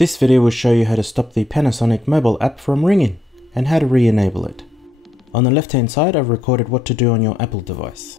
This video will show you how to stop the Panasonic mobile app from ringing and how to re-enable it. On the left hand side I've recorded what to do on your Apple device.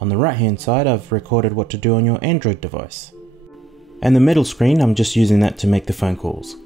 On the right hand side I've recorded what to do on your Android device. And the middle screen I'm just using that to make the phone calls.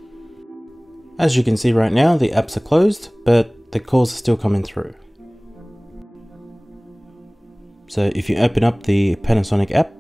As you can see right now the apps are closed but the calls are still coming through. So if you open up the Panasonic app,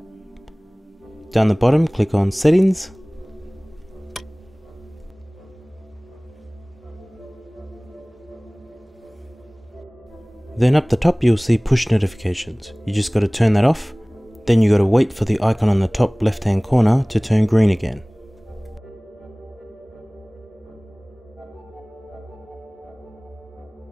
down the bottom click on settings Then up the top you'll see push notifications. You just got to turn that off. Then you got to wait for the icon on the top left hand corner to turn green again.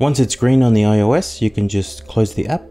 Once it's green on the iOS, you can just close the app.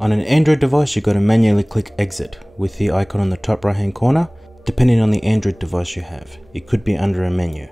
On an Android device, you've got to manually click exit with the icon on the top right hand corner, depending on the Android device you have. It could be under a menu.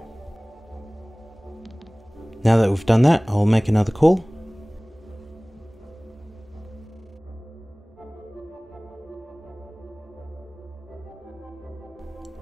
Now that we've done that, I'll make another call.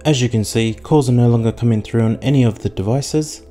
As you can see, calls are no longer coming through on any of the devices.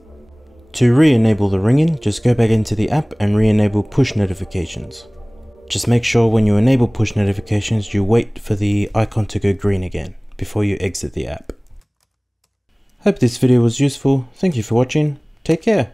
To re-enable the ringing, just go back into the app and re-enable push notifications. Just make sure when you enable push notifications, you wait for the icon to go green again before you exit the app. Hope this video was useful. Thank you for watching. Take care.